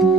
Pyysin,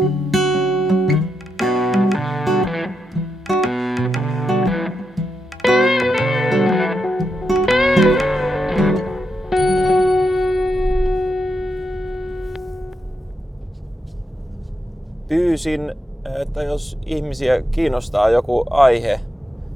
että jos ihmisiä kiinnostaa joku aihe,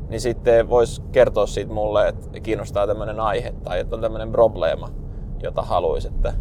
niin sitten voisi kertoa siitä mulle, että kiinnostaa tämmöinen aihe tai että on tämmöinen probleema, jota haluaisi, että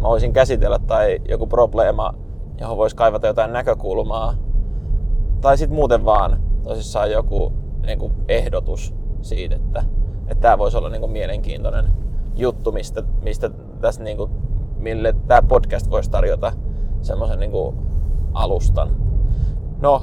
mä voisin käsitellä tai joku probleema, johon voisi kaivata jotain näkökulmaa. Tai sitten muuten vaan tosissaan joku niin kuin ehdotus siitä, että, että tämä voisi olla niin kuin mielenkiintoinen juttu, mistä, mistä tässä niin kuin, mille tämä podcast voisi tarjota semmoisen niin alustan. No,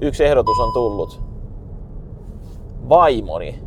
yksi ehdotus on tullut. Vaimoni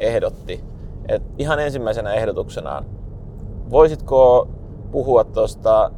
ehdotti, että ihan ensimmäisenä ehdotuksenaan, voisitko puhua tuosta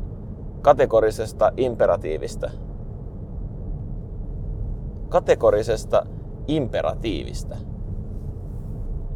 kategorisesta imperatiivista? Kategorisesta imperatiivista.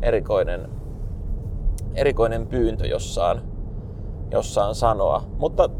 Erikoinen, erikoinen pyyntö jossain, jossain sanoa. Mutta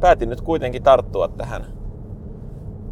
päätin nyt kuitenkin tarttua tähän,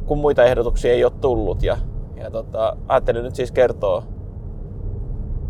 kun muita ehdotuksia ei ole tullut. Ja, ja tota, ajattelin nyt siis kertoa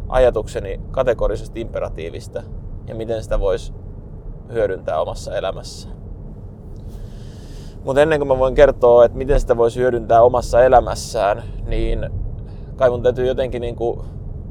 ajatukseni kategorisesta imperatiivista ja miten sitä voisi hyödyntää omassa elämässä. Mutta ennen kuin mä voin kertoa, että miten sitä voisi hyödyntää omassa elämässään, niin kai mun täytyy jotenkin niin kuin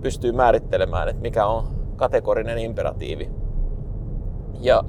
pystyä määrittelemään, että mikä on kategorinen imperatiivi. Ja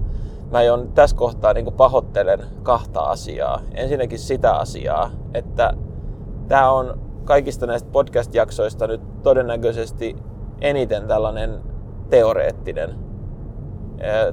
mä jo tässä kohtaa niin pahoittelen kahta asiaa. Ensinnäkin sitä asiaa, että tämä on kaikista näistä podcast-jaksoista nyt todennäköisesti eniten tällainen teoreettinen,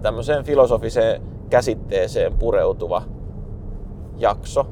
tämmöiseen filosofiseen käsitteeseen pureutuva jakso.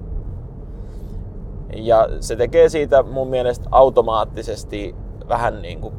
Ja se tekee siitä mun mielestä automaattisesti vähän niin kuin,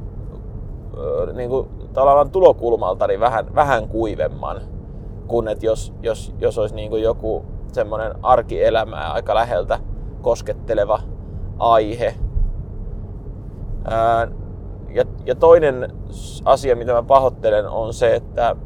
niin kuin tavallaan tulokulmalta niin vähän, vähän kuivemman kuin että jos, jos, jos olisi niin kuin joku semmoinen arkielämää aika läheltä kosketteleva aihe. Ää, ja, ja toinen asia, mitä mä pahoittelen, on se, että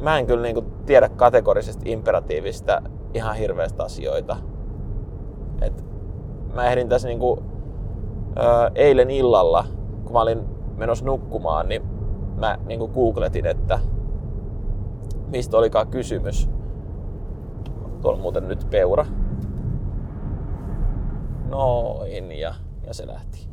mä en kyllä niin kuin tiedä kategorisesti imperatiivista ihan hirveästi asioita. Et mä ehdin tässä niin kuin, ää, eilen illalla, kun mä olin menossa nukkumaan, niin mä niin kuin googletin, että mistä olikaan kysymys. Tuolla on muuten nyt peura. Noin, ja, ja se lähti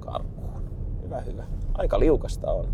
karkuun. Hyvä, hyvä. Aika liukasta on.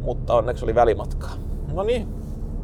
Mutta onneksi oli välimatkaa. No niin,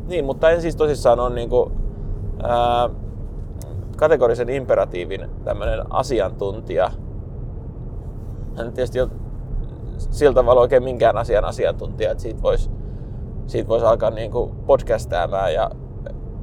niin mutta en siis tosissaan on niinku, ää, kategorisen imperatiivin tämmöinen asiantuntija. Hän tietysti jo sillä tavalla oikein minkään asian asiantuntija, että siitä voisi siitä vois alkaa niin kuin podcastaamaan ja,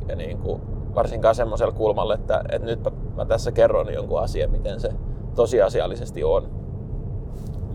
ja niin kuin varsinkaan semmoisella kulmalla, että, että nyt mä tässä kerron jonkun asian, miten se tosiasiallisesti on.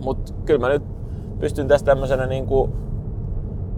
Mutta kyllä mä nyt pystyn tässä tämmöisenä niin kuin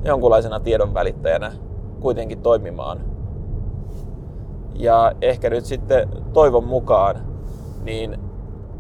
jonkunlaisena tiedon välittäjänä kuitenkin toimimaan. Ja ehkä nyt sitten toivon mukaan, niin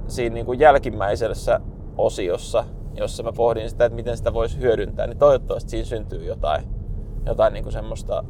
siinä niin kuin jälkimmäisessä osiossa jossa mä pohdin sitä, että miten sitä voisi hyödyntää, niin toivottavasti siinä syntyy jotain, jotain niin kuin semmoista,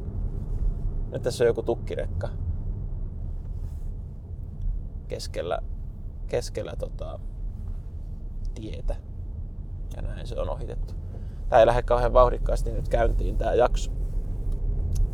nyt tässä on joku tukkirekka keskellä, keskellä tota, tietä. Ja näin se on ohitettu. Tää ei lähde kauhean vauhdikkaasti nyt käyntiin tää jakso.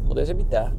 Mutta ei se mitään.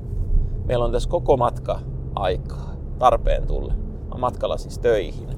Meillä on tässä koko matka aikaa tarpeen tulle. Mä matkalla siis töihin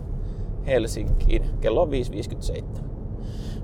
Helsinkiin. Kello on 5.57.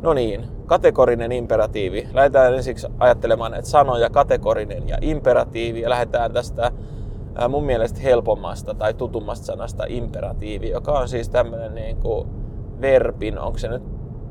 No niin, kategorinen imperatiivi. Lähdetään ensiksi ajattelemaan että sanoja kategorinen ja imperatiivi ja lähdetään tästä mun mielestä helpommasta tai tutummasta sanasta imperatiivi, joka on siis tämmöinen niin kuin verbin, onko se nyt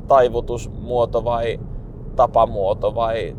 taivutusmuoto vai tapamuoto vai,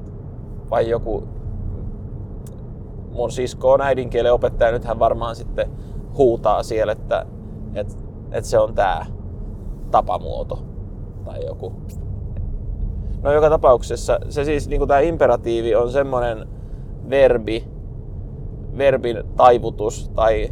vai joku mun sisko on äidinkielen opettaja, nyt hän varmaan sitten huutaa siellä, että, että, että se on tämä tapamuoto tai joku. No joka tapauksessa se siis niin tämä imperatiivi on semmoinen verbi, verbin taivutus tai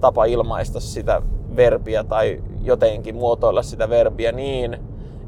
tapa ilmaista sitä verbiä tai jotenkin muotoilla sitä verbiä niin,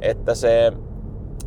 että se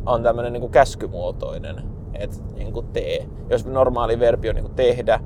on tämmöinen niin käskymuotoinen. että niin kuin tee. Jos normaali verbi on niin kuin tehdä,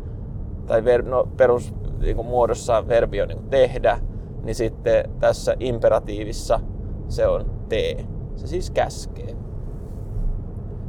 tai ver, no, perus niin kuin muodossa verbi on niin kuin tehdä, niin sitten tässä imperatiivissa se on tee. Se siis käskee.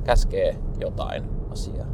Käskee jotain asiaa.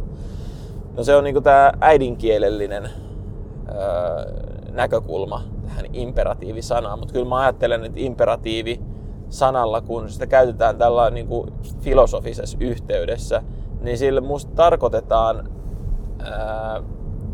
No se on niinku tämä äidinkielellinen öö, näkökulma tähän imperatiivisanaan, mutta kyllä mä ajattelen, että imperatiivi sanalla, kun sitä käytetään tällä niin kuin filosofisessa yhteydessä, niin sille musta tarkoitetaan ää,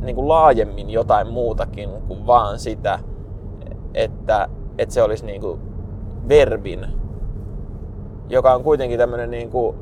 niin kuin laajemmin jotain muutakin kuin vaan sitä, että, että se olisi niin kuin verbin, joka on kuitenkin tämmöinen niin kuin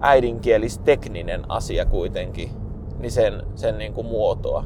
äidinkielistekninen asia kuitenkin, niin sen, sen niin kuin muotoa.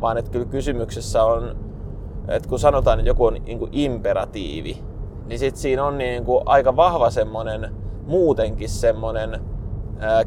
Vaan että kyllä kysymyksessä on, että kun sanotaan, että joku on niin kuin imperatiivi, niin sit siinä on niin kuin aika vahva semmoinen muutenkin semmoinen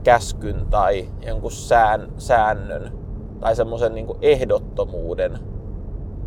käskyn tai jonkun sään, säännön tai semmoisen niin ehdottomuuden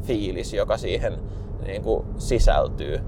fiilis, joka siihen niin kuin sisältyy.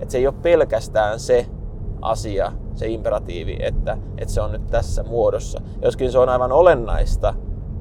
Et se ei ole pelkästään se asia, se imperatiivi, että, että se on nyt tässä muodossa. Joskin se on aivan olennaista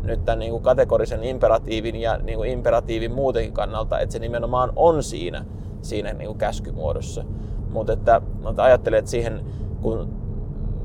nyt tämän niin kuin kategorisen imperatiivin ja niin kuin imperatiivin muutenkin kannalta, että se nimenomaan on siinä, siinä niin kuin käskymuodossa. Mutta että, mutta ajattelen, että siihen, kun,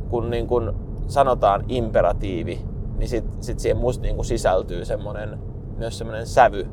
kun niin kuin sanotaan imperatiivi, niin sitten sit siihen musta niin kuin sisältyy semmoinen, myös semmoinen sävy,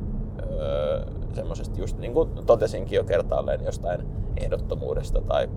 öö, semmoisesta just niin kuin totesinkin jo kertaalleen jostain ehdottomuudesta tai,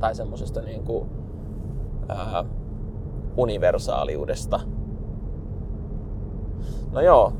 tai semmoisesta niin kuin, ää, universaaliudesta. No joo,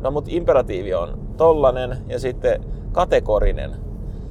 no mutta imperatiivi on tollanen ja sitten kategorinen.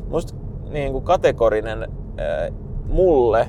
Musta niin kuin kategorinen ää, mulle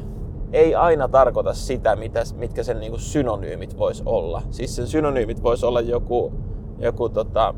ei aina tarkoita sitä, mitä, mitkä sen niin kuin synonyymit vois olla. Siis sen synonyymit vois olla joku, joku tota,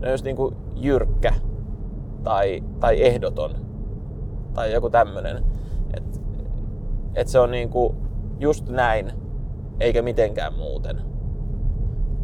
no jos niin kuin jyrkkä tai, tai ehdoton tai joku tämmönen. Että et se on niin kuin just näin, eikä mitenkään muuten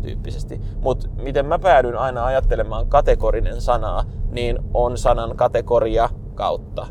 tyyppisesti. Mutta miten mä päädyn aina ajattelemaan kategorinen sanaa, niin on sanan kategoria kautta.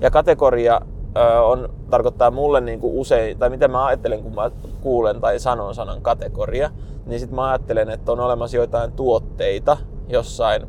Ja kategoria ö, on, tarkoittaa mulle niin kuin usein, tai mitä mä ajattelen, kun mä kuulen tai sanon sanan kategoria, niin sitten mä ajattelen, että on olemassa joitain tuotteita jossain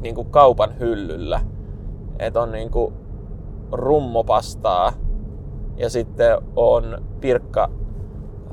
niin kuin kaupan hyllyllä. Että on niin kuin rummopastaa ja sitten on pirkka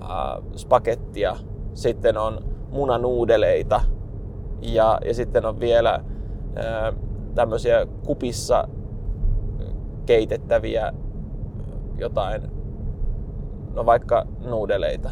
äh, spakettia sitten on munanuudeleita ja, ja sitten on vielä ää, tämmöisiä kupissa keitettäviä jotain, no vaikka nuudeleita,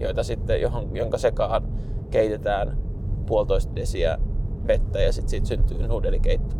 joita sitten, johon, jonka sekaan keitetään puolitoista desiä vettä ja sitten siitä syntyy nuudelikeitto.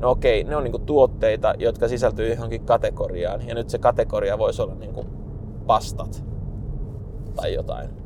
No okei, ne on niinku tuotteita, jotka sisältyy johonkin kategoriaan ja nyt se kategoria voisi olla niinku pastat tai jotain.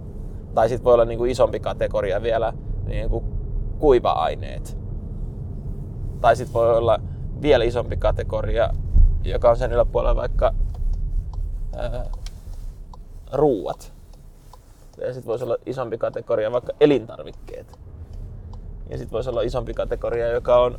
Tai sitten voi olla niin kuin isompi kategoria vielä niin kuin kuiva-aineet. Tai sitten voi olla vielä isompi kategoria, joka on sen yläpuolella vaikka ää, ruuat. Ja sitten voisi olla isompi kategoria vaikka elintarvikkeet. Ja sitten voisi olla isompi kategoria, joka on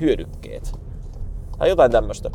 hyödykkeet. Tai jotain tämmöistä.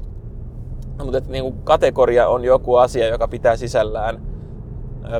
Mutta että, niin kuin kategoria on joku asia, joka pitää sisällään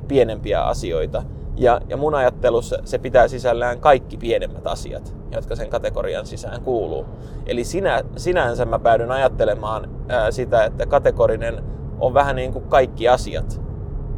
pienempiä asioita. Ja, ja mun ajattelussa se pitää sisällään kaikki pienemmät asiat, jotka sen kategorian sisään kuuluu. Eli sinä, sinänsä mä päädyn ajattelemaan ää, sitä, että kategorinen on vähän niin kuin kaikki asiat,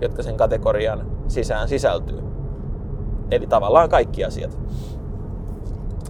jotka sen kategorian sisään sisältyy. Eli tavallaan kaikki asiat.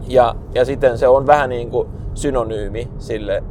Ja, ja sitten se on vähän niin kuin synonyymi sille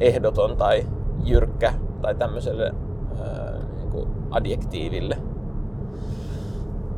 ehdoton tai jyrkkä tai tämmöiselle ää, niin kuin adjektiiville.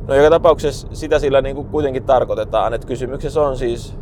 No joka tapauksessa sitä sillä niin kuin kuitenkin tarkoitetaan, että kysymyksessä on siis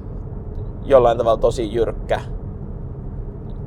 jollain tavalla tosi jyrkkä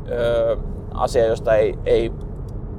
öö, asia, josta ei, ei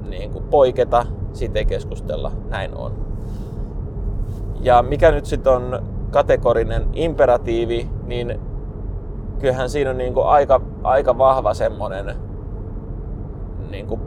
niin kuin poiketa, siitä ei keskustella, näin on. Ja mikä nyt sitten on kategorinen imperatiivi, niin kyllähän siinä on niin kuin aika, aika vahva semmoinen niin kuin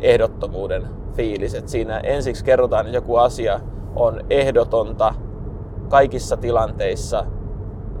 ehdottomuuden fiilis, että siinä ensiksi kerrotaan joku asia, on ehdotonta kaikissa tilanteissa,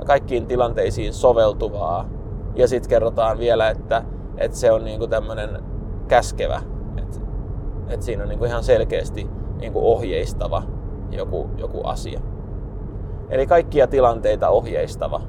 kaikkiin tilanteisiin soveltuvaa. Ja sitten kerrotaan vielä, että, että se on niinku tämmöinen käskevä. Et, Että siinä on niin kuin ihan selkeästi niin kuin ohjeistava joku, joku asia. Eli kaikkia tilanteita ohjeistava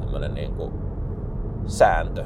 tämmöinen niin kuin sääntö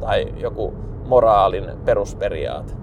tai joku moraalin perusperiaate.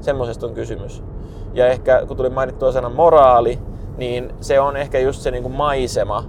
Semmoisesta on kysymys. Ja ehkä kun tuli mainittua sana moraali, niin se on ehkä just se niin kuin maisema,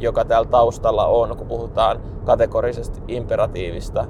joka täällä taustalla on, kun puhutaan kategorisesti imperatiivista.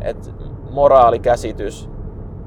että moraalikäsitys,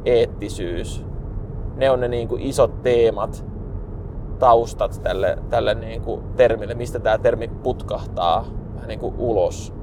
eettisyys, ne on ne niin kuin isot teemat, taustat tälle, tälle niin kuin termille, mistä tämä termi putkahtaa vähän niin kuin ulos.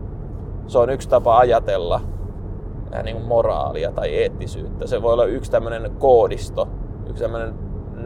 Se on yksi tapa ajatella niin kuin moraalia tai eettisyyttä. Se voi olla yksi tämmöinen koodisto, yksi tämmöinen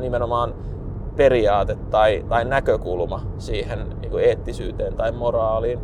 nimenomaan periaate tai, tai näkökulma siihen niin kuin eettisyyteen tai moraaliin.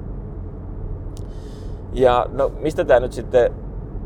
Ja no, mistä tämä nyt sitten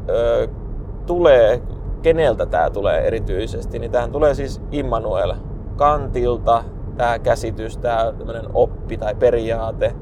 ö, tulee, keneltä tämä tulee erityisesti, niin tähän tulee siis Immanuel Kantilta, tämä käsitys, tämä oppi tai periaate.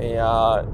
Ja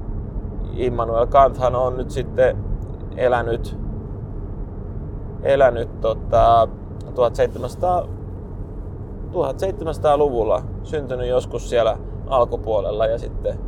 Immanuel Kanthan on nyt sitten elänyt, elänyt tota, 1700, 1700-luvulla, syntynyt joskus siellä alkupuolella ja sitten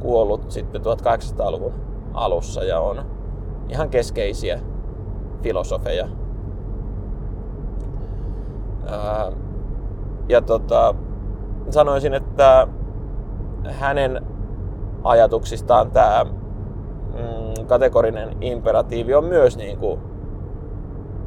kuollut sitten 1800-luvun alussa ja on ihan keskeisiä filosofeja. ja tota, sanoisin, että hänen ajatuksistaan tämä mm, kategorinen imperatiivi on myös niin kuin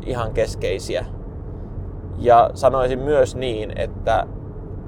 ihan keskeisiä. Ja sanoisin myös niin, että,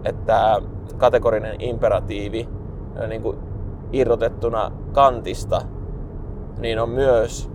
että kategorinen imperatiivi niin kuin irrotettuna kantista, niin on myös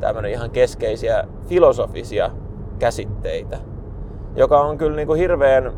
tämmöinen ihan keskeisiä filosofisia käsitteitä, joka on kyllä niin kuin hirveän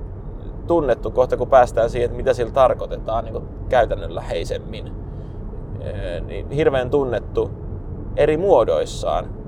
tunnettu kohta, kun päästään siihen, että mitä sillä tarkoitetaan niin käytännönläheisemmin. Niin hirveän tunnettu eri muodoissaan.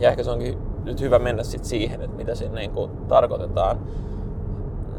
Ja ehkä se onkin nyt hyvä mennä sit siihen, että mitä siinä niin kuin tarkoitetaan.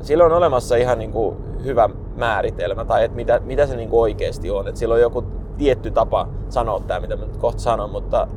Sillä on olemassa ihan niin kuin hyvä määritelmä, tai että mitä, mitä se niin kuin oikeasti on. Että sillä on joku tietty tapa sanoa tämä, mitä mä nyt kohta sanon, mutta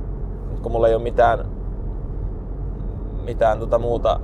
kun mulla ei ole mitään, mitään tota muuta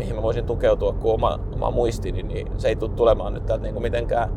mihin mä voisin tukeutua kuin oma, oma muistini, niin se ei tule tulemaan nyt täältä niinku mitenkään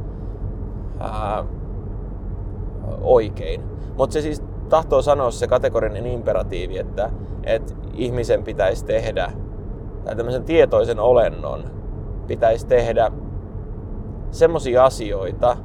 ää, oikein. Mutta se siis tahtoo sanoa se kategorinen imperatiivi, että, että ihmisen pitäisi tehdä, tai tämmöisen tietoisen olennon pitäisi tehdä semmoisia asioita,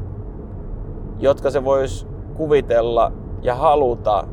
jotka se voisi kuvitella ja haluta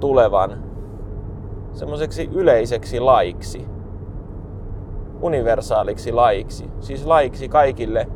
tulevan semmoiseksi yleiseksi laiksi universaaliksi laiksi, siis laiksi kaikille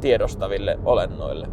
tiedostaville olennoille,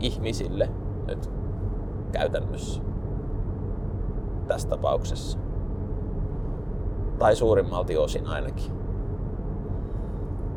ihmisille nyt käytännössä tässä tapauksessa. Tai suurimmalti osin ainakin.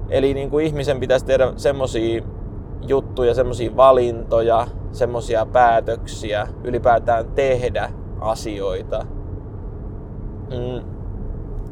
Eli niin kuin ihmisen pitäisi tehdä semmosia juttuja, semmosia valintoja, semmosia päätöksiä, ylipäätään tehdä asioita, mm,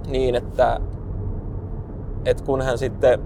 niin, että, että kun hän sitten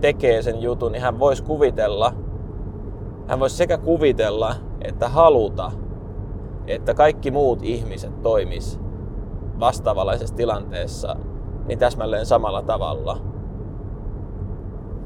tekee sen jutun, niin hän voisi kuvitella, hän voisi sekä kuvitella että haluta, että kaikki muut ihmiset toimis vastaavanlaisessa tilanteessa niin täsmälleen samalla tavalla.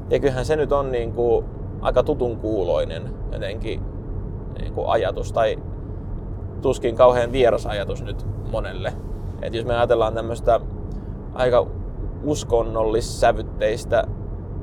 Ja kyllähän se nyt on niin kuin aika tutun kuuloinen jotenkin niin kuin ajatus, tai tuskin kauhean vieras ajatus nyt monelle. Et jos me ajatellaan tämmöistä aika uskonnollissävytteistä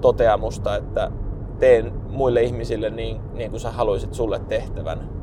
toteamusta, että teen muille ihmisille niin, niin kuin sä haluaisit sulle tehtävän.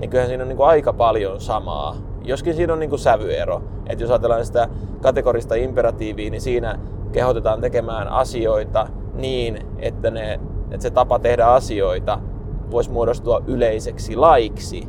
Niin kyllähän siinä on niin kuin aika paljon samaa. Joskin siinä on niin kuin sävyero. Että jos ajatellaan sitä kategorista imperatiivia, niin siinä kehotetaan tekemään asioita niin, että, ne, että se tapa tehdä asioita voisi muodostua yleiseksi laiksi.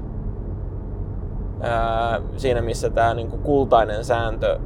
Ää, siinä missä tämä niin kuin kultainen sääntö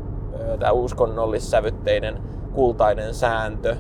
tämä uskonnollissävytteinen kultainen sääntö,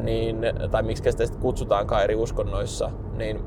niin, tai miksi sitä sitten kutsutaankaan eri uskonnoissa, niin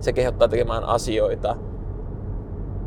se kehottaa tekemään asioita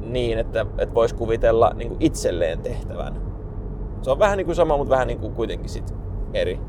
niin, että, että voisi kuvitella niin kuin itselleen tehtävän. Se on vähän niin kuin sama, mutta vähän niin kuin kuitenkin sit eri.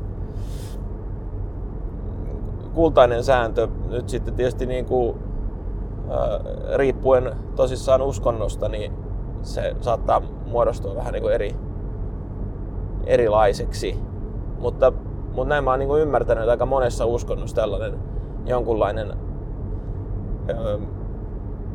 Kultainen sääntö nyt sitten tietysti niin kuin, äh, riippuen tosissaan uskonnosta, niin se saattaa muodostua vähän niin kuin eri, erilaiseksi. Mutta, mutta näin mä oon niin kuin ymmärtänyt, että aika monessa uskonnossa tällainen jonkunlainen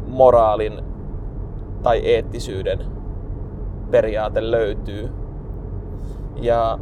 moraalin tai eettisyyden periaate löytyy. Ja,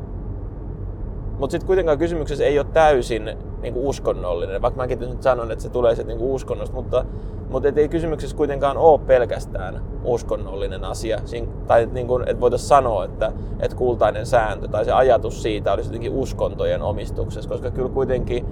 mutta sitten kuitenkaan kysymyksessä ei ole täysin niin kuin uskonnollinen, vaikka mäkin nyt sanon, että se tulee sieltä niin uskonnosta, mutta, mutta et ei kysymyksessä kuitenkaan ole pelkästään uskonnollinen asia. Siin, tai niin kuin, että voitaisiin sanoa, että, että kultainen sääntö tai se ajatus siitä olisi jotenkin uskontojen omistuksessa, koska kyllä kuitenkin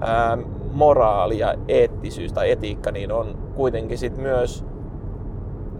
ää, moraali ja eettisyys tai etiikka niin on kuitenkin sit myös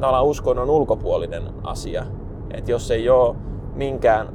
tavallaan uskonnon ulkopuolinen asia. että jos ei ole minkään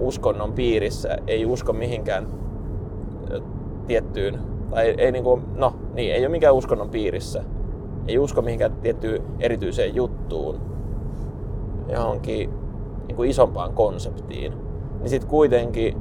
uskonnon piirissä, ei usko mihinkään tiettyyn, tai ei, ei, niin kuin, no, niin, ei ole minkään uskonnon piirissä, ei usko mihinkään tiettyyn erityiseen juttuun, johonkin niin kuin isompaan konseptiin, niin sitten kuitenkin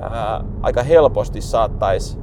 ää, aika helposti saattaisi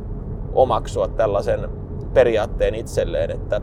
omaksua tällaisen periaatteen itselleen, että,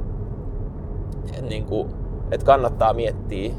että, niin kuin, että kannattaa miettiä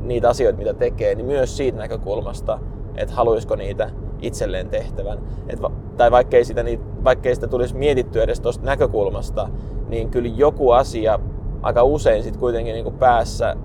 niitä asioita, mitä tekee, niin myös siitä näkökulmasta, että haluaisiko niitä itselleen tehtävän. Et tai vaikkei sitä, niin, vaikkei sitä tulisi mietittyä edes tuosta näkökulmasta, niin kyllä joku asia aika usein sitten kuitenkin niin kuin päässä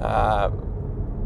ää,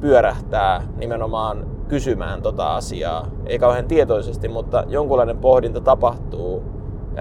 pyörähtää nimenomaan kysymään tota asiaa. Ei kauhean tietoisesti, mutta jonkunlainen pohdinta tapahtuu,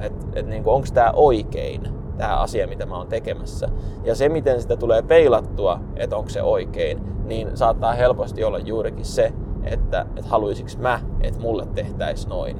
että et niin onko tämä oikein, tämä asia, mitä mä oon tekemässä. Ja se, miten sitä tulee peilattua, että onko se oikein, niin saattaa helposti olla juurikin se, että, että haluaisinko mä, että mulle tehtäisiin noin.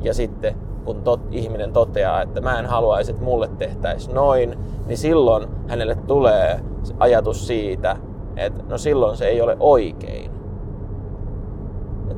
Ja sitten kun tot, ihminen toteaa, että mä en haluaisi, että mulle tehtäisiin noin, niin silloin hänelle tulee ajatus siitä, että no silloin se ei ole oikein.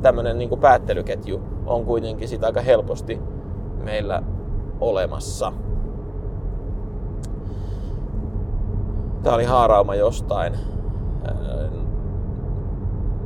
Tämmöinen niin päättelyketju on kuitenkin sitä aika helposti meillä olemassa. Tämä oli haarauma jostain.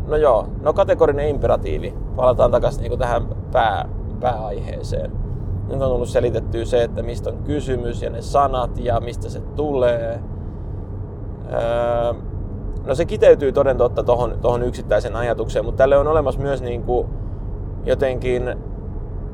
No joo, no kategorinen imperatiivi. Palataan takaisin niin tähän pää, pääaiheeseen. Nyt on tullut selitettyä se, että mistä on kysymys ja ne sanat ja mistä se tulee. Öö, no se kiteytyy toden totta tohon, tohon yksittäisen ajatukseen, mutta tälle on olemassa myös niin kuin jotenkin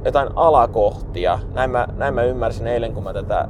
jotain alakohtia. Näin mä, näin mä ymmärsin eilen, kun mä tätä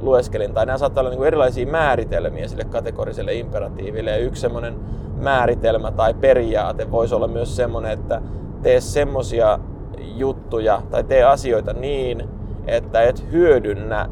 lueskelin. Tai nämä saattaa olla niin kuin erilaisia määritelmiä sille kategoriselle imperatiiville. Ja yksi semmoinen määritelmä tai periaate voisi olla myös semmoinen, että tee semmoisia juttuja tai tee asioita niin, että et hyödynnä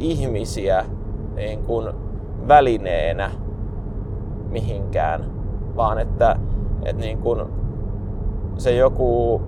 ihmisiä niin kuin välineenä mihinkään, vaan että, että niin kuin se joku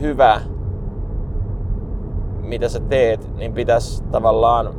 hyvä, mitä sä teet, niin pitäisi tavallaan,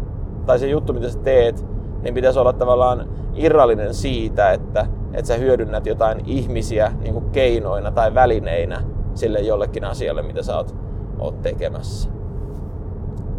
tai se juttu, mitä sä teet, niin pitäisi olla tavallaan irrallinen siitä, että, että sä hyödynnät jotain ihmisiä niin kuin keinoina tai välineinä sille jollekin asialle, mitä sä oot, oot tekemässä.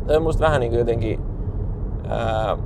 Tämä on musta vähän niin kuin jotenkin ää,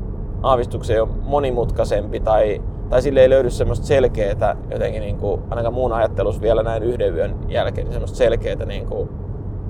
aavistuksen jo monimutkaisempi tai, tai sille ei löydy semmoista selkeää jotenkin niin kuin, ainakaan muun ajattelus vielä näin yhden yön jälkeen, niin semmoista selkeää niin kuin,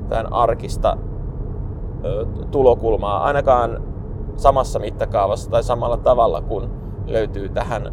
tämän arkista ö, tulokulmaa ainakaan samassa mittakaavassa tai samalla tavalla kuin löytyy tähän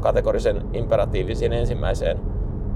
kategorisen imperatiivisen ensimmäiseen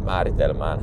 määritelmään.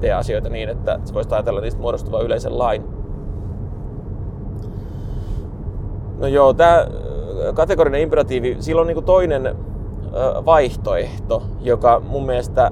Tee asioita niin, että sä voisit ajatella niistä muodostuva yleisen lain. No joo, tämä kategorinen imperatiivi, sillä on niinku toinen vaihtoehto, joka mun mielestä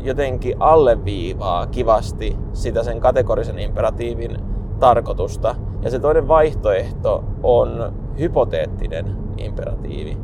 jotenkin alleviivaa kivasti sitä sen kategorisen imperatiivin tarkoitusta. Ja se toinen vaihtoehto on hypoteettinen imperatiivi.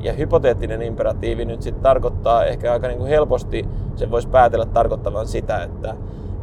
Ja hypoteettinen imperatiivi nyt sitten tarkoittaa ehkä aika niinku helposti, se voisi päätellä tarkoittavan sitä, että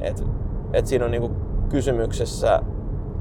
et, et siinä on niinku kysymyksessä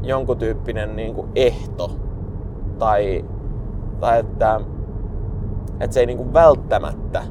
jonkun tyyppinen niinku ehto tai, tai että, että se ei niinku välttämättä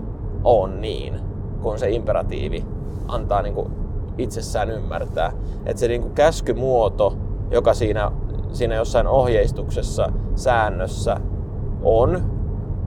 ole niin, kun se imperatiivi antaa niinku itsessään ymmärtää. Että se niinku käskymuoto, joka siinä, siinä jossain ohjeistuksessa, säännössä on,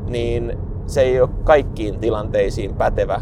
niin se ei ole kaikkiin tilanteisiin pätevä.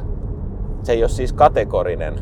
Se ei ole siis kategorinen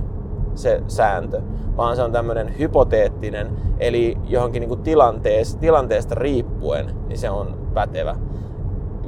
se sääntö, vaan se on tämmöinen hypoteettinen, eli johonkin niin kuin tilanteesta, tilanteesta riippuen, niin se on pätevä.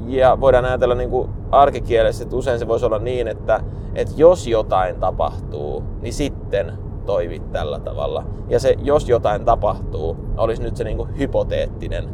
Ja voidaan ajatella niin kuin arkikielessä, että usein se voisi olla niin, että, että jos jotain tapahtuu, niin sitten toimit tällä tavalla. Ja se, jos jotain tapahtuu, olisi nyt se niin kuin hypoteettinen,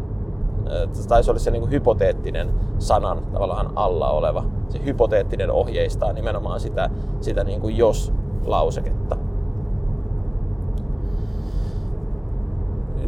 tai se olisi se niin kuin hypoteettinen sanan tavallaan alla oleva. Se hypoteettinen ohjeistaa nimenomaan sitä, sitä niin kuin jos-lauseketta.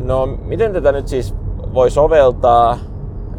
No, miten tätä nyt siis voi soveltaa,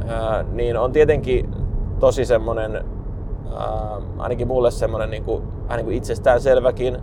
ää, niin on tietenkin tosi semmoinen, ää, ainakin mulle semmoinen niin kuin, niin kuin itsestäänselväkin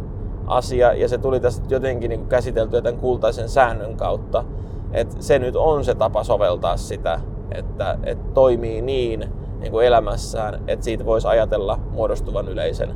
asia, ja se tuli tästä jotenkin niin kuin käsiteltyä tämän kultaisen säännön kautta, että se nyt on se tapa soveltaa sitä, että, että toimii niin, niin kuin elämässään, että siitä voisi ajatella muodostuvan yleisen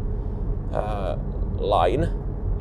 ää, lain.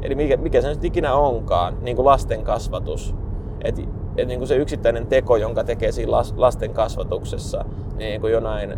Eli mikä, mikä se nyt ikinä onkaan, niin kuin lasten kasvatus. Että et niin kuin se yksittäinen teko, jonka tekee siinä lasten kasvatuksessa, niin kuin jonain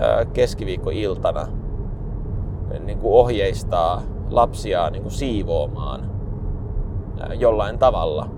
ää, keskiviikkoiltana niin kuin ohjeistaa lapsia niin kuin siivoamaan ää, jollain tavalla,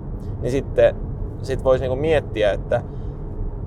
niin sitten sit voisi niin miettiä, että,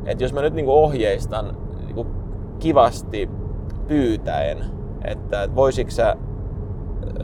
että jos mä nyt niin kuin ohjeistan niin kuin kivasti pyytäen, että voisitko sä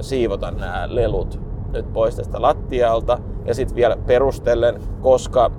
siivota nämä lelut nyt pois tästä lattialta ja sitten vielä perustellen, koska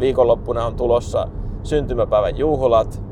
viikonloppuna on tulossa syntymäpäivän juhlat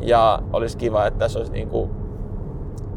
ja olisi kiva, että tässä olisi niin kuin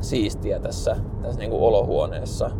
siistiä tässä, tässä niin kuin olohuoneessa.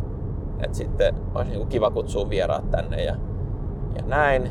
Että sitten olisi niin kuin kiva kutsua vieraat tänne ja, ja näin.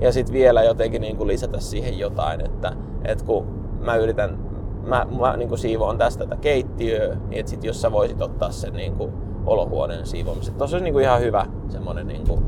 Ja sitten vielä jotenkin niin kuin lisätä siihen jotain, että, että kun mä yritän, mä, mä niin kuin siivoon tästä tätä keittiöä, niin että sit jos sä voisit ottaa sen niin kuin olohuoneen siivoamisen. Tuossa olisi niin kuin ihan hyvä semmoinen niin kuin,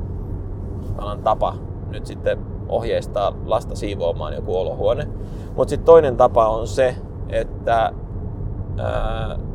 tapa nyt sitten ohjeistaa lasta siivoamaan joku olohuone. Mutta sitten toinen tapa on se, että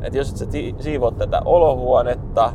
että jos et sä siivoat tätä olohuonetta,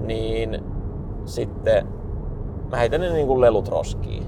niin sitten mä heitän ne niin kuin lelut roskiin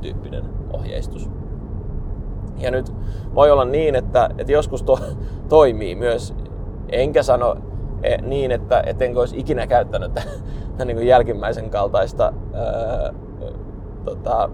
tyyppinen ohjeistus. Ja nyt voi olla niin, että, että joskus to, toimii myös, enkä sano niin, että et enkö olisi ikinä käyttänyt tämän, niin jälkimmäisen kaltaista ää, tota,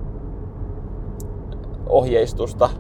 ohjeistusta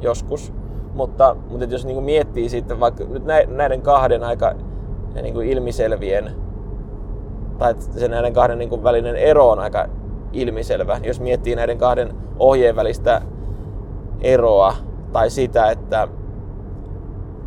joskus. Mutta, mutta jos niin miettii sitten vaikka nyt näiden kahden aika niin kuin ilmiselvien, tai se näiden kahden niin kuin välinen ero on aika ilmiselvä. Jos miettii näiden kahden ohjeen välistä eroa, tai sitä, että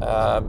ää,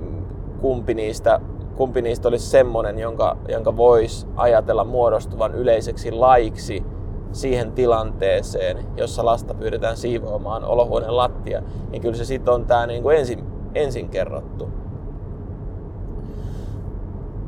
kumpi, niistä, kumpi niistä olisi semmoinen, jonka, jonka voisi ajatella muodostuvan yleiseksi laiksi, siihen tilanteeseen, jossa lasta pyydetään siivoamaan olohuoneen lattia, niin kyllä se sitten on tämä niin kuin ensin, ensin kerrottu.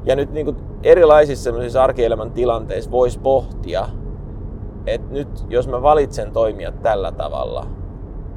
Ja nyt niin kuin erilaisissa arkielämän tilanteissa voisi pohtia, että nyt jos mä valitsen toimia tällä tavalla,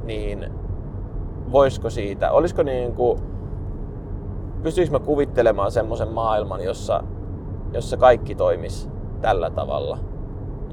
niin voisiko siitä, olisiko niin kuin, pystyisikö mä kuvittelemaan semmoisen maailman, jossa, jossa kaikki toimis tällä tavalla –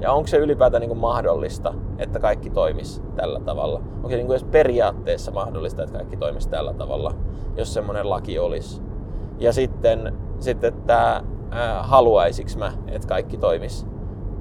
ja onko se ylipäätään niin kuin mahdollista, että kaikki toimisi tällä tavalla? Onko se niin kuin edes periaatteessa mahdollista, että kaikki toimisi tällä tavalla, jos semmoinen laki olisi? Ja sitten, sitten että ää, haluaisiks mä, että kaikki toimisi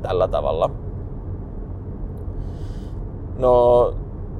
tällä tavalla? No,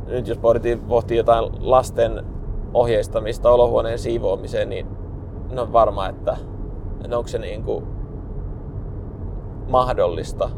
nyt jos pohtii, pohtii jotain lasten ohjeistamista olohuoneen siivoamiseen, niin no varma, että, että onko se niin kuin mahdollista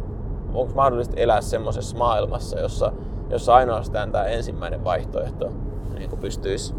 onko mahdollista elää semmoisessa maailmassa, jossa, jossa ainoastaan tämä ensimmäinen vaihtoehto niin kuin pystyisi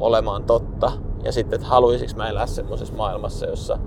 olemaan totta. Ja sitten, että haluaisinko mä elää semmoisessa maailmassa, jossa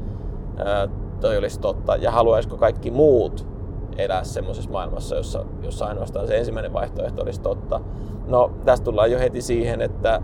ää, toi olisi totta. Ja haluaisiko kaikki muut elää semmoisessa maailmassa, jossa, jossa ainoastaan se ensimmäinen vaihtoehto olisi totta. No, tästä tullaan jo heti siihen, että,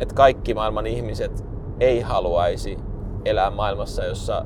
että kaikki maailman ihmiset ei haluaisi elää maailmassa, jossa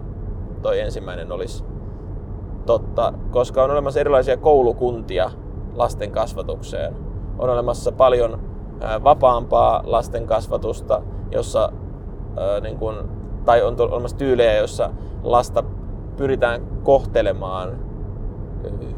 toi ensimmäinen olisi totta, koska on olemassa erilaisia koulukuntia lasten kasvatukseen. On olemassa paljon vapaampaa lasten kasvatusta, jossa, niin kun, tai on olemassa tyylejä, jossa lasta pyritään kohtelemaan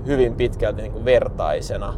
hyvin pitkälti niin kuin vertaisena.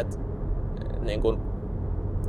Et, niin kuin,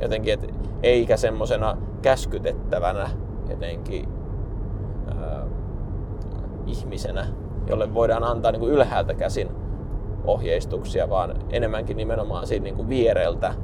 jotenkin, et, eikä semmoisena käskytettävänä jotenkin ihmisenä, jolle voidaan antaa niin kuin ylhäältä käsin ohjeistuksia, vaan enemmänkin nimenomaan siitä niin kuin viereltä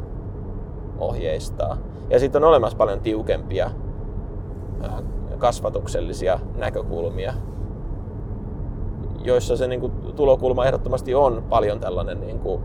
ohjeistaa. Ja sitten on olemassa paljon tiukempia kasvatuksellisia näkökulmia, joissa se niin kuin, tulokulma ehdottomasti on paljon tällainen niin kuin,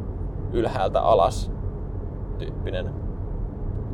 ylhäältä alas tyyppinen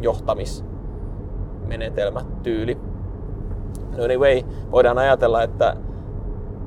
johtamismenetelmä, tyyli. No anyway, voidaan ajatella, että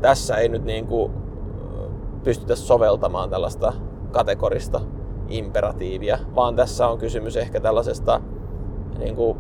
tässä ei nyt niin kuin pystytä soveltamaan tällaista kategorista imperatiivia, vaan tässä on kysymys ehkä tällaisesta niin kuin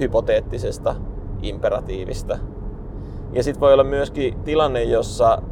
hypoteettisesta imperatiivista. Ja sitten voi olla myöskin tilanne, jossa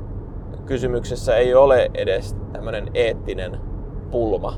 kysymyksessä ei ole edes tämmöinen eettinen pulma.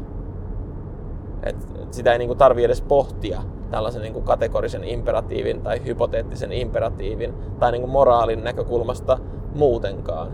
Et sitä ei niinku tarvi edes pohtia tällaisen niinku kategorisen imperatiivin tai hypoteettisen imperatiivin tai niinku moraalin näkökulmasta muutenkaan.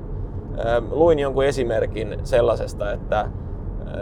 Luin jonkun esimerkin sellaisesta, että,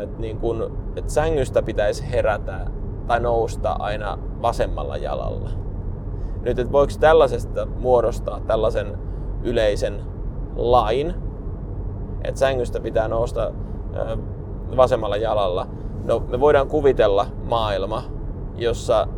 että, niin kun, että sängystä pitäisi herätä tai nousta aina vasemmalla jalalla. Nyt, että voiko tällaisesta muodostaa tällaisen yleisen lain, että sängystä pitää nousta vasemmalla jalalla. No, me voidaan kuvitella maailma, jossa,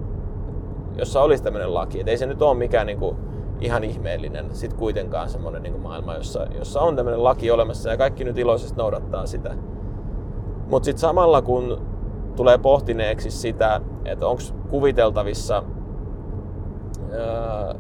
jossa olisi tämmöinen laki. Et ei se nyt ole mikään niin kuin, ihan ihmeellinen sit kuitenkaan semmoinen niin maailma, jossa, jossa on tämmöinen laki olemassa ja kaikki nyt iloisesti noudattaa sitä. Mutta sitten samalla kun tulee pohtineeksi sitä, että onko kuviteltavissa öö,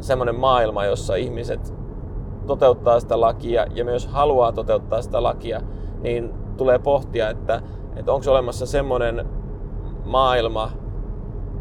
semmoinen maailma, jossa ihmiset toteuttaa sitä lakia ja myös haluaa toteuttaa sitä lakia, niin tulee pohtia, että, että onko olemassa semmoinen maailma,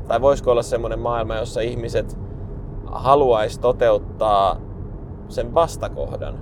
tai voisiko olla semmoinen maailma, jossa ihmiset haluaisi toteuttaa sen vastakohdan,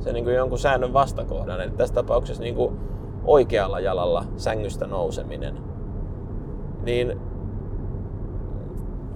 sen niin kuin jonkun säännön vastakohdan, eli tässä tapauksessa niin kuin oikealla jalalla sängystä nouseminen, niin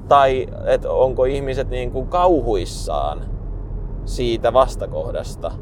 tai että onko ihmiset niin kuin kauhuissaan siitä vastakohdasta,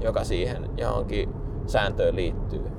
joka siihen johonkin sääntöön liittyy,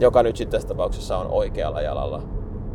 joka nyt sitten tässä tapauksessa on oikealla jalalla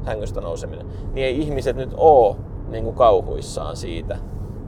sängystä nouseminen, niin ei ihmiset nyt oo niin kuin kauhuissaan siitä.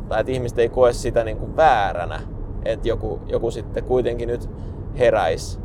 Tai että ihmiset ei koe sitä niin kuin vääränä, että joku, joku sitten kuitenkin nyt heräisi,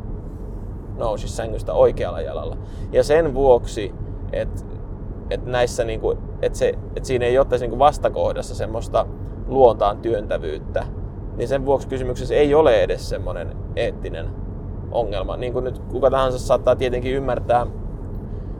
nousisi sängystä oikealla jalalla. Ja sen vuoksi, että että näissä niin kuin, että, se, että siinä ei ottaisi niin vastakohdassa semmoista luontaan työntävyyttä, niin sen vuoksi kysymyksessä ei ole edes semmoinen eettinen ongelma. Niin kuin nyt kuka tahansa saattaa tietenkin ymmärtää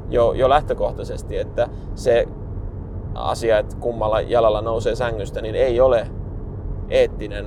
jo, jo lähtökohtaisesti, että se asia, että kummalla jalalla nousee sängystä, niin ei ole eettinen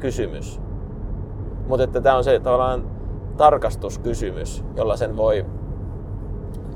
kysymys. Mutta että tämä on se tavallaan tarkastuskysymys, jolla sen voi,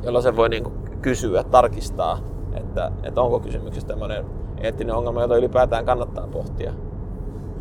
jolla sen voi niin kysyä, tarkistaa, että, että onko kysymyksessä tämmöinen eettinen ongelma, jota ylipäätään kannattaa pohtia.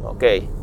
Okei. Okay.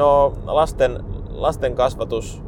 No lasten, lasten kasvatus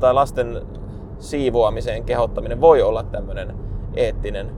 tai lasten siivoamiseen kehottaminen voi olla tämmöinen eettinen,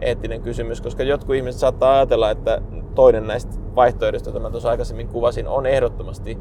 eettinen kysymys, koska jotkut ihmiset saattaa ajatella, että toinen näistä vaihtoehdoista, joita mä tuossa aikaisemmin kuvasin, on ehdottomasti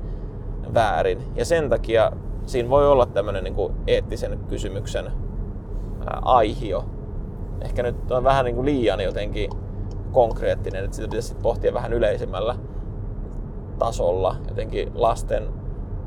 väärin. Ja sen takia siinä voi olla tämmöinen niin kuin eettisen kysymyksen aihio. Ehkä nyt on vähän niin kuin liian jotenkin konkreettinen, että sitä pitäisi pohtia vähän yleisemmällä tasolla. Jotenkin lasten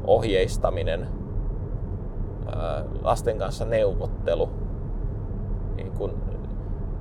ohjeistaminen, lasten kanssa neuvottelu. Niin kun,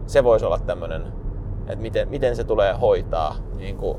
se voisi olla tämmöinen, että miten, miten se tulee hoitaa niin kuin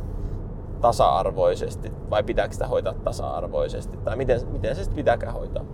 tasa-arvoisesti, vai pitääkö sitä hoitaa tasa-arvoisesti, tai miten, miten se sitten pitääkään hoitaa.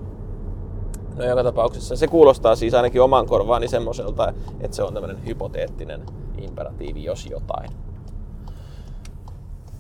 No joka tapauksessa se kuulostaa siis ainakin oman korvaani semmoiselta, että se on tämmöinen hypoteettinen imperatiivi, jos jotain.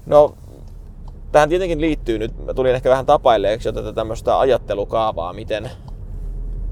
No, tähän tietenkin liittyy nyt, mä tulin ehkä vähän tapailleeksi jo tätä tämmöistä ajattelukaavaa, miten,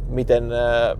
miten, äh,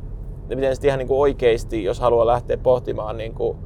miten sitten ihan niin kuin oikeasti, jos haluaa lähteä pohtimaan niin kuin,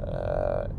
äh,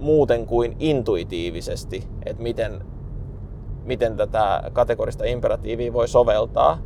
muuten kuin intuitiivisesti, että miten, miten tätä kategorista imperatiivia voi soveltaa.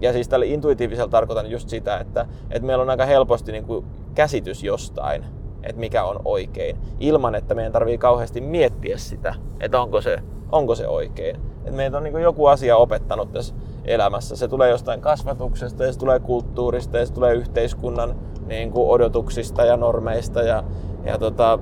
Ja siis tällä intuitiivisella tarkoitan just sitä, että, että meillä on aika helposti niin kuin käsitys jostain, että mikä on oikein, ilman että meidän tarvii kauheasti miettiä sitä, että onko se, onko se oikein. Että meitä on niin joku asia opettanut tässä elämässä. Se tulee jostain kasvatuksesta ja se tulee kulttuurista ja se tulee yhteiskunnan niin kuin odotuksista ja normeista ja, ja tota,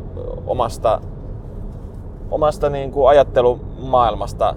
omasta, omasta niin kuin ajattelumaailmasta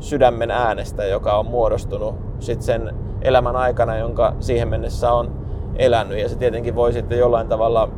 sydämen äänestä, joka on muodostunut sit sen elämän aikana, jonka siihen mennessä on elänyt. Ja se tietenkin voi sitten jollain tavalla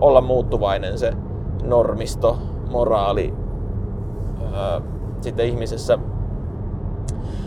olla muuttuvainen se normisto, moraali sitten ihmisessä.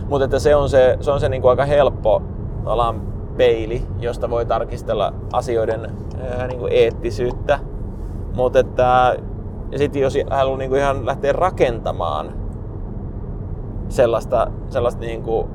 Mutta että se on se, se, on se niin kuin aika helppo alan peili, josta voi tarkistella asioiden ää, niin kuin eettisyyttä. Mutta että sitten jos haluaa niin kuin ihan lähteä rakentamaan sellaista, sellaista niin kuin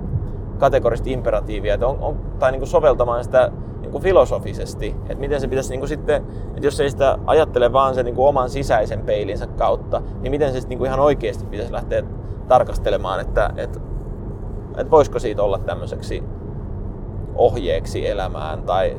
kategorista imperatiivia, että on, on, tai niin kuin soveltamaan sitä kuin filosofisesti, että miten se pitäisi niin kuin sitten, että jos ei sitä ajattele vaan sen niin kuin oman sisäisen peilinsä kautta, niin miten se sitten niin kuin ihan oikeasti pitäisi lähteä tarkastelemaan, että, että, että voisiko siitä olla tämmöiseksi ohjeeksi elämään tai,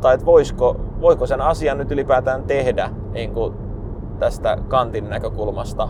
tai että voisiko, voiko sen asian nyt ylipäätään tehdä niin kuin tästä kantin näkökulmasta,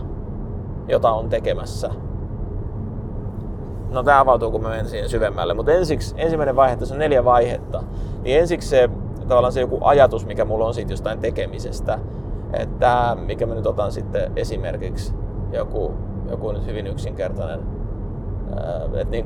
jota on tekemässä. No tämä avautuu, kun mä menen siihen syvemmälle, mutta ensiksi, ensimmäinen vaihe, tässä on neljä vaihetta, niin ensiksi se tavallaan se joku ajatus, mikä mulla on siitä jostain tekemisestä, että mikä mä nyt otan sitten esimerkiksi joku, joku nyt hyvin yksinkertainen, että niin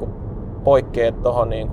poikkeet tuohon niin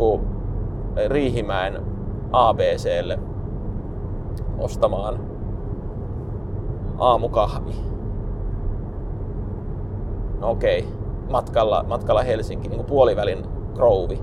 Riihimäen ABClle ostamaan aamukahvi. No okei, matkalla, matkalla Helsinki, niin kuin puolivälin krouvi.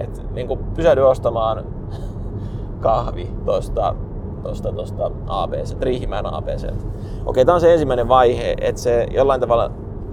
Et niin kuin pysähdy ostamaan kahvi tuosta tosta, tosta ABC, Riihimäen ABC. Okei, tämä on se ensimmäinen vaihe, että se jollain tavalla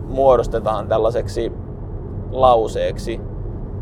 muodostetaan tällaiseksi lauseeksi.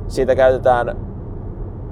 Siitä käytetään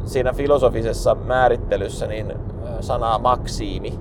siinä filosofisessa määrittelyssä niin sanaa maksiimi.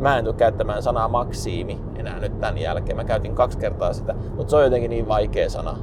Mä en tule käyttämään sanaa maksiimi enää nyt tämän jälkeen. Mä käytin kaksi kertaa sitä, mutta se on jotenkin niin vaikea sana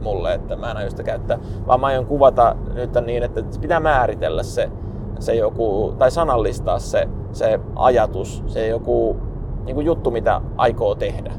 mulle, että mä en aio sitä käyttää. Vaan mä aion kuvata nyt niin, että pitää määritellä se, se joku, tai sanallistaa se, se ajatus, se joku niin kuin juttu, mitä aikoo tehdä.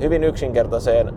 Hyvin yksinkertaiseen,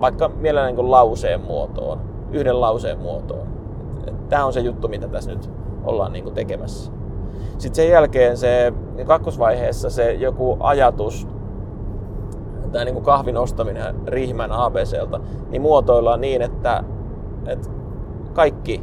vaikka mielellään niin lauseen muotoon, yhden lauseen muotoon. Tämä on se juttu, mitä tässä nyt ollaan niin kuin tekemässä. Sitten sen jälkeen se kakkosvaiheessa se joku ajatus, tai niin kuin kahvin ostaminen Riihmän ABClta, niin muotoillaan niin, että, että kaikki,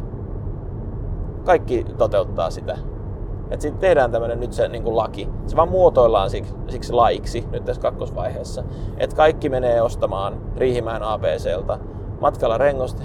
kaikki toteuttaa sitä. Että sitten tehdään tämmöinen nyt se niin kuin laki. Se vaan muotoillaan siksi, siksi laiksi nyt tässä kakkosvaiheessa. Että kaikki menee ostamaan Riihimäen ABClta. Matkalla Rengosta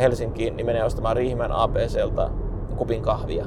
Helsinkiin niin menee ostamaan Riihimäen ABClta kupin kahvia.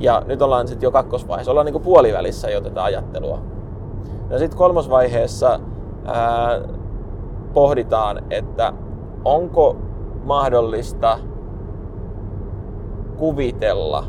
Ja nyt ollaan sitten jo kakkosvaiheessa, ollaan niinku puolivälissä jo tätä ajattelua. Ja sitten kolmosvaiheessa ää, pohditaan, että onko mahdollista kuvitella,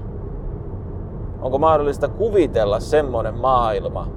onko mahdollista kuvitella semmoinen maailma,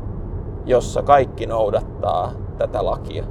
jossa kaikki noudattaa tätä lakia.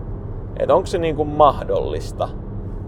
Että onko se niin mahdollista,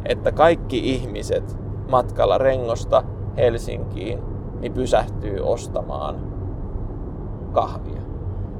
että kaikki ihmiset matkalla Rengosta Helsinkiin niin pysähtyy ostamaan kahvia.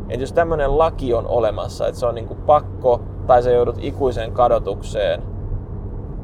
Et jos tämmöinen laki on olemassa, että se on niinku pakko tai sä joudut ikuiseen kadotukseen,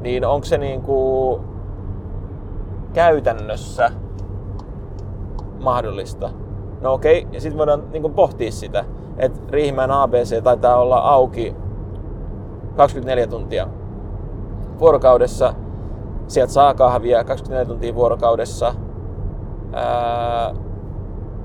niin onko se niinku käytännössä mahdollista? No okei, ja sitten voidaan niinku pohtia sitä, että Riihimäen ABC taitaa olla auki 24 tuntia vuorokaudessa. Sieltä saa kahvia 24 tuntia vuorokaudessa Ää,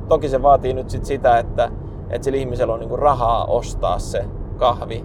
toki se vaatii nyt sit sitä, että, että sillä ihmisellä on niinku rahaa ostaa se kahvi.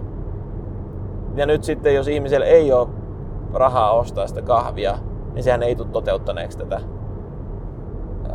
Ja nyt sitten, jos ihmisellä ei ole rahaa ostaa sitä kahvia, niin sehän ei tule toteuttaneeksi tätä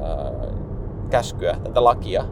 ää, käskyä, tätä lakia.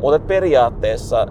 Mutta periaatteessa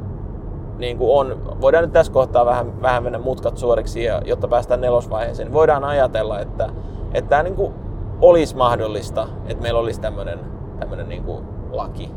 niin kuin on, voidaan nyt tässä kohtaa vähän, vähän mennä mutkat suoriksi, jotta päästään nelosvaiheeseen. Niin voidaan ajatella, että, että tämä niin kuin olisi mahdollista, että meillä olisi tämmöinen tämmöinen niin kuin laki.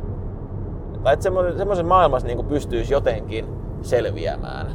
Tai että semmoisen maailmassa niin kuin pystyisi jotenkin selviämään,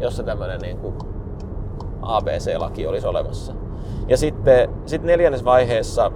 jossa tämmöinen niin kuin ABC-laki olisi olemassa. Ja sitten sit neljännes vaiheessa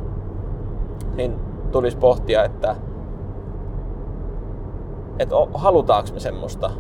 niin tulisi pohtia, että, että halutaanko me semmoista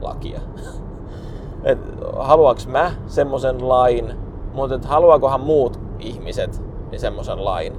lakia. Et haluanko mä semmoisen lain, mutta että haluaakohan muut ihmiset niin semmoisen lain.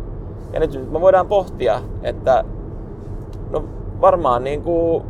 Ja nyt me voidaan pohtia, että no varmaan niin kuin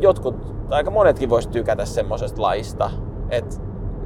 jotkut, aika monetkin vois tykätä semmoisesta laista, että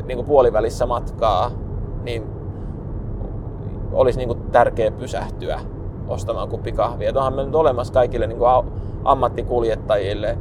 niin kuin puolivälissä matkaa, niin olisi niin kuin tärkeä pysähtyä ostamaan kuppi kahvia. Et onhan me nyt olemassa kaikille niin kuin ammattikuljettajille,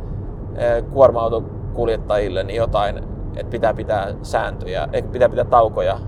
eh, kuorma-autokuljettajille niin jotain, että pitää pitää sääntöjä, pitää pitää taukoja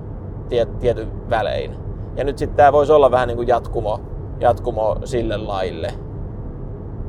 tiet, tietyn välein. Ja nyt sitten tämä voisi olla vähän niin kuin jatkumo, jatkumo sille laille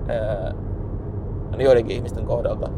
ää, joidenkin ihmisten kohdalta.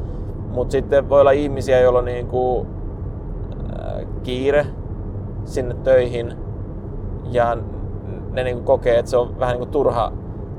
Mutta sitten voi olla ihmisiä, joilla on niin kuin, ää, kiire sinne töihin ja ne niin kuin kokee, että se on vähän niin kuin turha,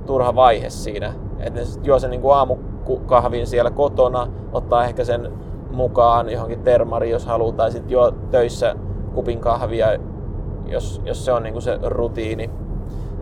turha vaihe siinä. Että ne juo sen niin kuin aamukahvin siellä kotona, ottaa ehkä sen mukaan johonkin termari, jos haluaa, tai sitten juo töissä kupin kahvia, jos, jos se on niin kuin se rutiini.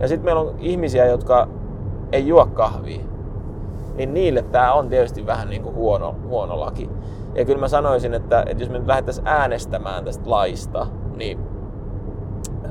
Ja sitten meillä on ihmisiä, jotka ei juo kahvia. Niin niille tämä on tietysti vähän niin kuin huono, huono laki. Ja kyllä mä sanoisin, että, että jos me nyt lähdettäisiin äänestämään tästä laista, niin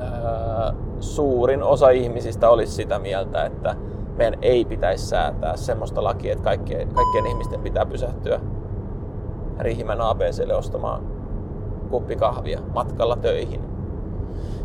ää, suurin osa ihmisistä olisi sitä mieltä, että meidän ei pitäisi säätää semmoista lakia, että kaikkien, kaikkien ihmisten pitää pysähtyä Riihimäen ABClle ostamaan kuppi kahvia matkalla töihin.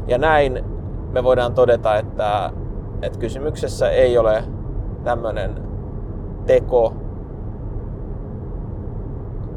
Ja näin me voidaan todeta, että, että kysymyksessä ei ole tämmöinen teko.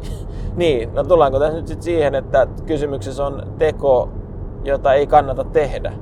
niin, no tullaanko tässä nyt sitten siihen, että kysymyksessä on teko, jota ei kannata tehdä.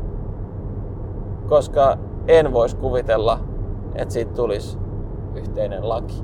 Koska en voisi kuvitella, että siitä tulisi yhteinen laki.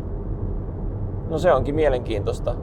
No se onkin mielenkiintoista.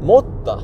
Mutta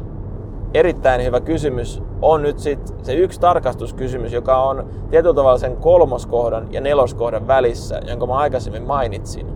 erittäin hyvä kysymys on nyt sit se yksi tarkastuskysymys, joka on tietyllä tavalla sen kolmoskohdan ja neloskohdan välissä, jonka mä aikaisemmin mainitsin.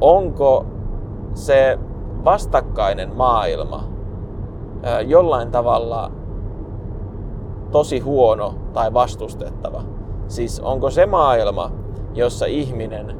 Onko se vastakkainen maailma jollain tavalla tosi huono tai vastustettava? Siis onko se maailma, jossa ihminen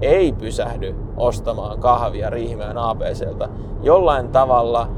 ei pysähdy ostamaan kahvia Riihimäen ABCltä jollain tavalla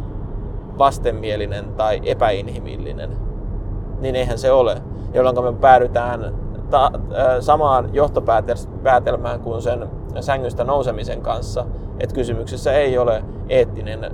vastenmielinen tai epäinhimillinen, niin eihän se ole. Jolloin me päädytään ta- samaan johtopäätelmään kuin sen sängystä nousemisen kanssa, että kysymyksessä ei ole eettinen äh,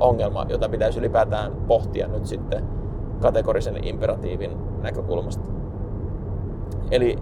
ongelma, jota pitäisi ylipäätään pohtia nyt sitten kategorisen imperatiivin näkökulmasta. Eli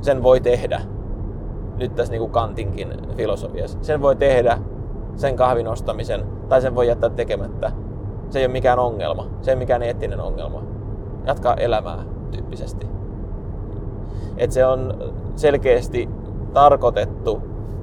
sen voi tehdä, nyt tässä niin kuin Kantinkin filosofiassa, sen voi tehdä sen kahvin ostamisen, tai sen voi jättää tekemättä. Se ei ole mikään ongelma, se ei ole mikään eettinen ongelma. Jatkaa elämää tyyppisesti. Et se on selkeästi tarkoitettu,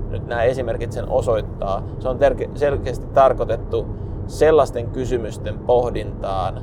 nyt nämä esimerkit sen osoittaa, se on selkeästi tarkoitettu sellaisten kysymysten pohdintaan,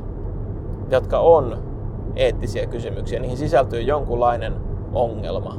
jotka on eettisiä kysymyksiä. Niihin sisältyy jonkunlainen ongelma,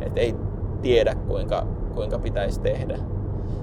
että ei tiedä kuinka, kuinka pitäisi tehdä.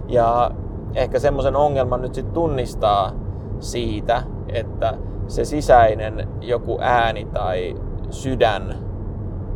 Ja ehkä semmoisen ongelman nyt sitten tunnistaa siitä, että se sisäinen joku ääni tai sydän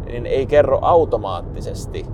niin ei kerro automaattisesti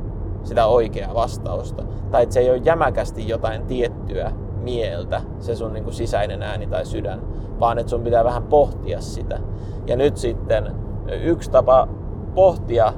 sitä oikeaa vastausta. Tai että se ei ole jämäkästi jotain tiettyä mieltä, se sun niin kuin sisäinen ääni tai sydän, vaan että sun pitää vähän pohtia sitä. Ja nyt sitten yksi tapa pohtia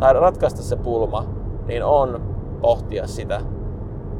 tai ratkaista se pulma, niin on pohtia sitä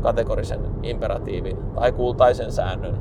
kategorisen imperatiivin tai kultaisen säännön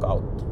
kautta.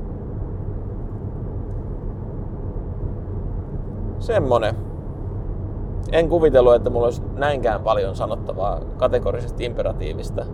Semmonen. En kuvitellut, että mulla olisi näinkään paljon sanottavaa kategorisesta imperatiivista,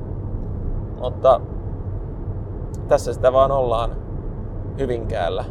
mutta tässä sitä vaan ollaan Hyvinkäällä.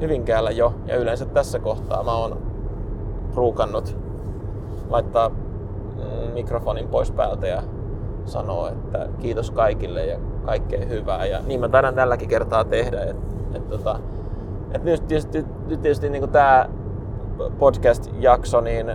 Hyvinkäällä jo, ja yleensä tässä kohtaa mä oon ruukannut laittaa mm, mikrofonin pois päältä ja sanoo, että kiitos kaikille ja kaikkea hyvää. Ja niin mä taidan tälläkin kertaa tehdä. Et, et, tota, et nyt tietysti, nyt tietysti niin tämä podcast-jakso niin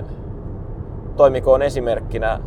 toimikoon esimerkkinä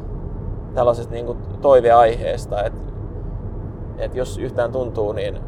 tällaisesta niin kuin toiveaiheesta, että et jos yhtään tuntuu, niin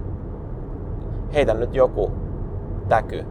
heitä nyt joku täky.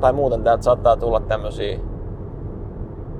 Tai muuten täältä saattaa tulla tämmöisiä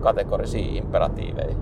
kategorisia imperatiiveja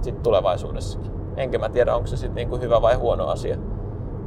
sitten tulevaisuudessakin enkä mä tiedä, onko se sitten niinku hyvä vai huono asia.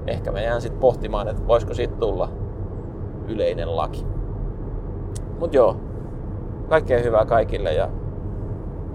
Ehkä mä jään sitten pohtimaan, että voisiko siitä tulla yleinen laki. Mut joo, kaikkea hyvää kaikille ja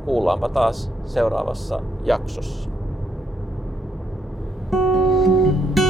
kuullaanpa taas seuraavassa jaksossa. thank you